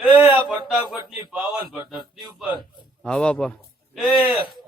એ આ પ્રતાપગઢની પાવન ધરતી ઉપર. હા બાપા. એ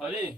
હરી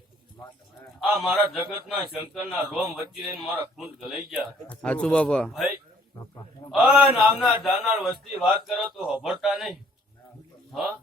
આ મારા જગતના શંકરના રોમ વચ્ચે મારા ખૂંટ ગલાઈ ગયા. સાચું બાપા. ભાઈ અ નામના જાનાર વસ્તી વાત કરો તો હોભળતા નહીં. હા?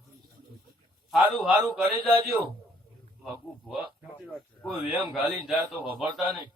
હારું હારું કરી જાજો. કોઈ વેમ ગાલી જાય તો હોભળતા નહીં.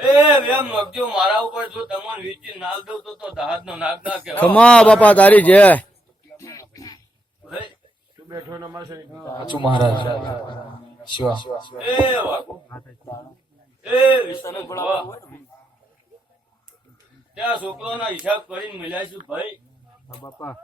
એ વેમ મગજો મારા ઉપર જો તમને વીચી નાલ દઉં તો દાદ નો નાગ ના કે ખમા બાપા તારી જય. સાચું મહારાજ. શિવા. એ વાગુ એ. ત્યાં છોકરોના હિસાબ કરીને મળ્યા છું ભાઈ. બાપા.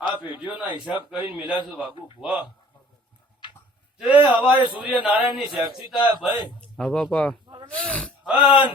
આ પેઢીઓના હિસાબ કરીને મિલ્યા છું બાપુ. ભુવા તે હવારે સૂર્ય નારાયણની સાક્ષી થાય ભાઈ. હા બાપા.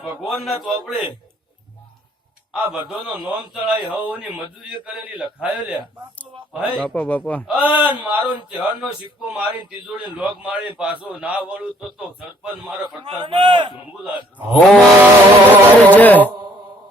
ભગવાન ના ચોપડે. આ બધો નો નોમ ચડાઈ હવની મજૂરી કરેલી લખાયો લ્યા. બાપા મારો ચહર નો સિક્કો મારી તિજોડી લોક મારી પાછો ના વળું તો તો સરપંચ મારા પ્રતાપ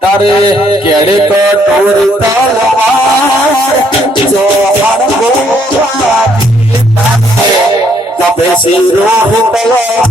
તારે કેડે કટોર તલવાર જો હર ગોવા કબે સિરો તલવાર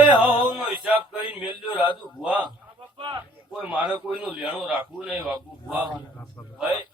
એ હવ હિસાબ કરીને મેલજો રાજુ ભુવા. કોઈ મારે કોઈનું લેણું રાખવું નહીં વાગુ ભુવા. ભાઈ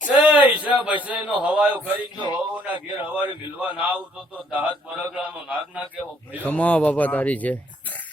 એ હિસાબ હશે નો હવાયો કરી જો હવ ના ઘેર હવારે મિલવા ના આવતો તો દાહત બરગડા નો નાગ ના કેવો ભયો. બાપા તારી જય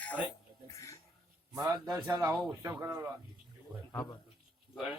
ભાઈ, ગણે.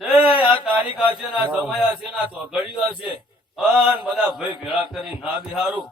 એ આ તારીખ હશે ના સમય હશે ના તો ઘડિયું હશે. અન બધા ભાઈ ભેળા કરી ના બિહારું.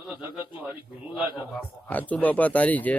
તો તો બાપા તારી છે.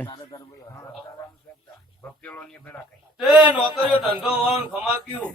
તે નોકરીઓ ધંધો વાળું ખમાક્યું.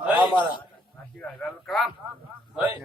ભાઈ, ભાઈ.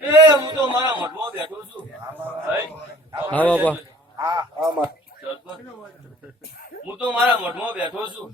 એ હું તો મારા મઠમાં બેઠો છું. હા બાપા. હું તો મારા મઠમાં બેઠો છું.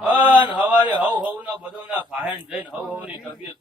અન હવારે હવ હવ ના બધો ના ફાહેણ જઈને હવ હવની તબિયત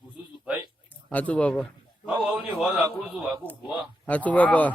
સાચું બાપા. સાચું બાપા.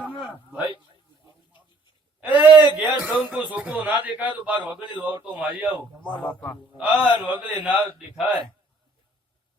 એ ઘેર જઉં છોકરો ના દેખાય તો બાર વગડી દોડતો મારી આવું. અન વગડી ના દેખાય.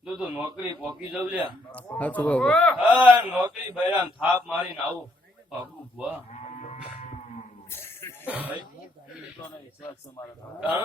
તો તો નોકરી પોકી જવું લ્યા. સાચું બાપા. હા નોકરી બૈરાન થાપ મારીને આવું. બાપુ ભુવા.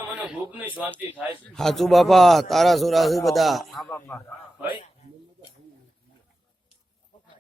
મને ભૂખની શાંતિ થાય છે. સાચું બાપા તારા સુરાસુ બધા. ભાઈ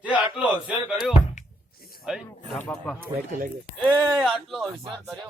તે આટલો હોશિયાર કર્યો. બાપા. એ આટલો હોશિયાર કર્યો.